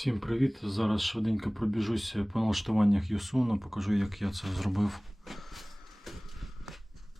Всім привіт! Зараз швиденько пробіжусь по налаштуваннях Юсуна, покажу, як я це зробив.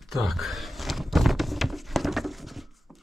Так.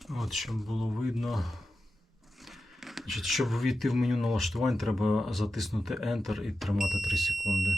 От, щоб було видно. Значить, щоб увійти в меню налаштувань, треба затиснути Enter і тримати 3 секунди.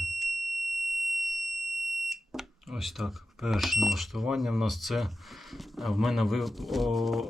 Ось так. Перше налаштування в нас це в мене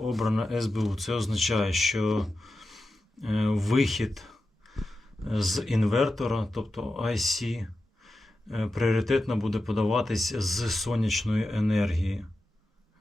обрано СБУ. Це означає, що е, вихід з інвертора, тобто IC, е, пріоритетно буде подаватись з сонячної енергії.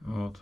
От.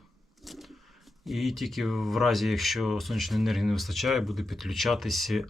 І тільки в разі, якщо сонячної енергії не вистачає, буде підключатися е,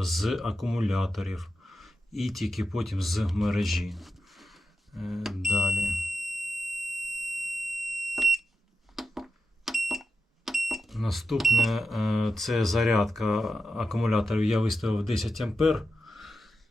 з акумуляторів. І тільки потім з мережі. Е, Далі. Наступне е, це зарядка акумуляторів. Я виставив 10 ампер,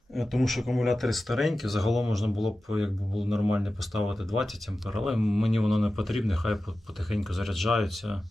е, тому що акумулятори старенькі. Загалом можна було б, якби було нормально, поставити 20 ампер, але мені воно не потрібне, хай потихеньку заряджаються.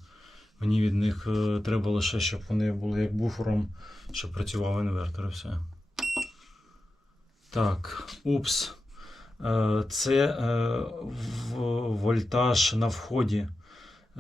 Мені від них е, треба лише, щоб вони були як буфером, щоб працював інвертор і все. Так, упс. Це вольтаж на вході.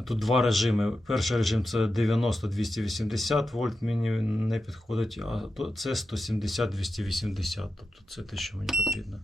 Тут два режими. Перший режим це 90-280 вольт, мені не підходить, а це 170-280. Тобто це те, що мені потрібно.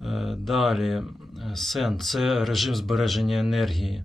Е, Далі, SEN це режим збереження енергії.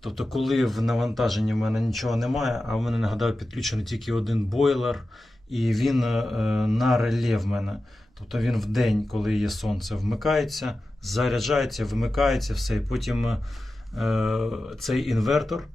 Тобто, коли в навантаженні в мене нічого немає, а в мене нагадаю підключений тільки один бойлер, і він е, на реле в мене. Тобто він в день, коли є сонце, вмикається, заряджається, вимикається, все. І потім е, цей інвертор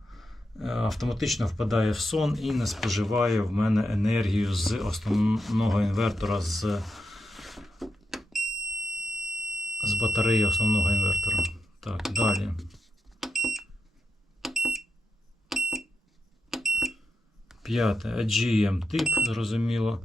е, автоматично впадає в сон і не споживає в мене енергію з основного інвертора, з, з батареї основного інвертора. Так, далі. П'яте. AGM тип, зрозуміло.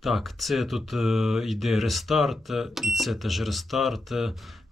Так, це тут е, йде рестарт, е, і це теж рестарт.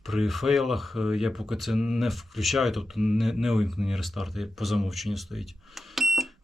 При фейлах е, я поки це не включаю, тобто не, не увімкнені рестарти, по замовченню стоїть.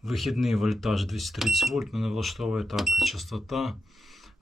Вихідний вольтаж 230 вольт мене влаштовує так, частота.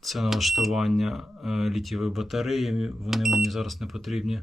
Це налаштування е, літієвої батареї, вони мені зараз не потрібні.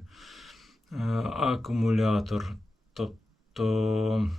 Е, акумулятор. Тобто,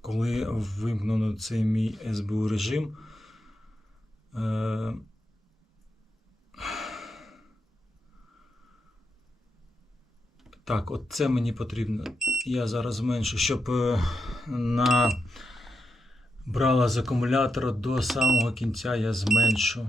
коли вимкнено цей мій СБУ режим. Так, от це мені потрібно. Я зараз зменшу, щоб е, на брала з акумулятора до самого кінця я зменшу.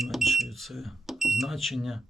Зменшую це значення.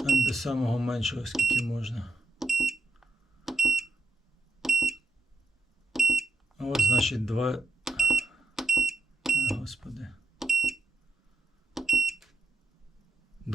Ем, до самого меншого, скільки можна. Ось, значить, 2.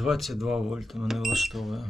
22 вольта мене влаштовує.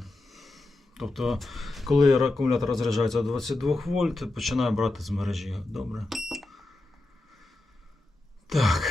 Тобто, коли акумулятор розряджається до 22 вольт, починаю брати з мережі. Добре. Так.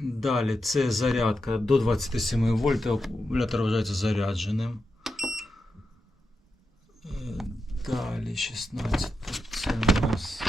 Далі це зарядка до 27 вольт. Акумулятор вважається зарядженим. Е, Далі 16. Це у нас.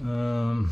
Ем,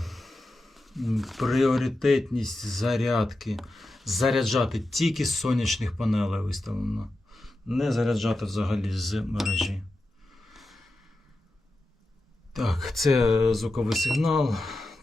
Пріоритетність зарядки. Заряджати тільки з сонячних панелей виставлено. Не заряджати взагалі з мережі. Так, це звуковий сигнал,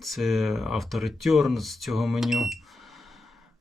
це авторетерн з цього меню.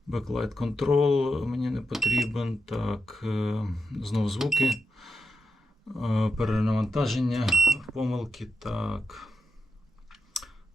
Backlight Control мені не потрібен. Так, е, знову звуки. Е, Перенавантаження, помилки. Так.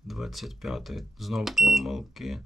25 знову помилки.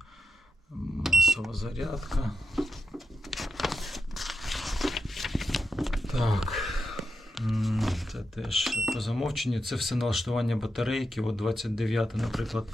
Масова зарядка. Так. Це теж по замовченню. Це все налаштування батарейки. От 29, наприклад,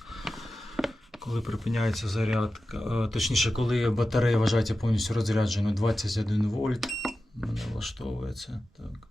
коли припиняється зарядка. е, Точніше, коли батарея вважається повністю розрядженою 21 вольт. Мене влаштовується. Так.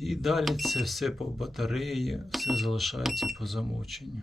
І далі це все по батареї, все залишається по замовченню.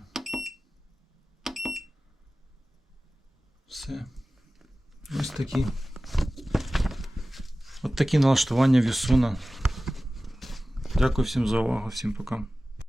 Все. Ось такі. От такі налаштування Вісуна. Дякую всім за увагу, всім пока.